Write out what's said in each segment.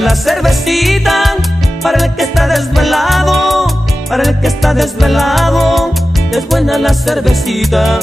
la cervecita para el que está desvelado, para el que está desvelado. Es buena la cervecita,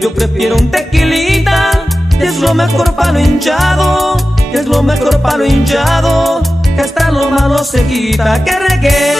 yo prefiero un tequilita, que es lo mejor para lo hinchado, que es lo mejor para lo hinchado, que hasta lo malo se quita. Que reque,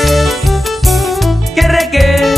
que reque,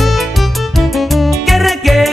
que reque,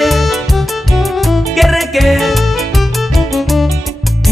que reque.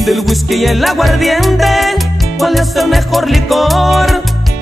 Del whisky y el aguardiente, ¿cuál es el mejor licor?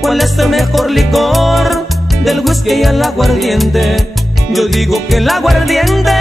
¿Cuál es el mejor licor? Del whisky y el aguardiente. Yo digo que el aguardiente,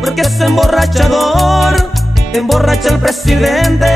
porque es emborrachador, emborracha al presidente,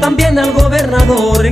también al gobernador.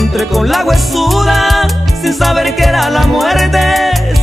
Encontré con la huesuda sin saber que era la muerte,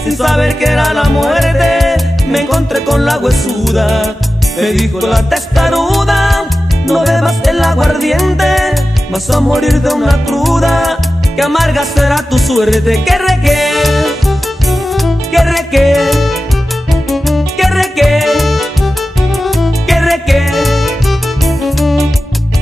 sin saber que era la muerte. Me encontré con la huesuda, me dijo la testaruda, no bebas el aguardiente, vas a morir de una cruda, que amarga será tu suerte. Que reque, que reque, que reque, que reque.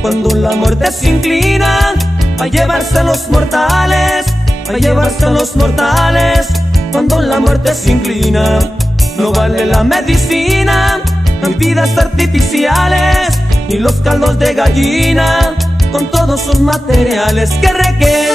Cuando la muerte se inclina a llevarse a los mortales, a llevarse a los mortales. Cuando la muerte se inclina, no vale la medicina, ni vidas artificiales, ni los caldos de gallina, con todos sus materiales. Que reque,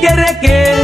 que reque,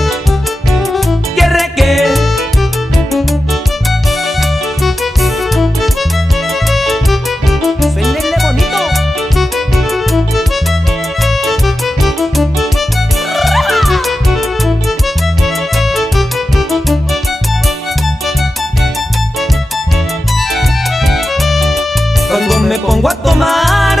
me pongo a tomar,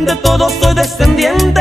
de todo soy descendiente,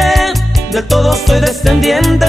de todo soy descendiente.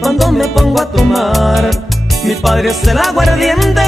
Cuando me pongo a tomar, mi padre es el aguardiente,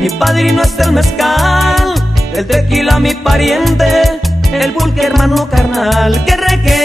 mi padrino es el mezcal, el tequila mi pariente, el pulque hermano carnal. Que reque,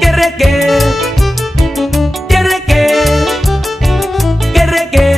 que reque, que reque, que reque.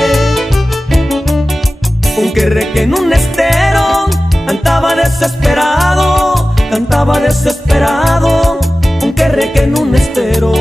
Un que reque en un desesperado, cantaba desesperado Un que en un estero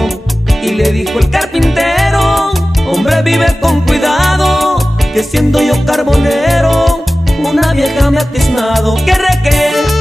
Y le dijo el carpintero Hombre vive con cuidado Que siendo yo carbonero Una vieja me ha tiznado. Que reque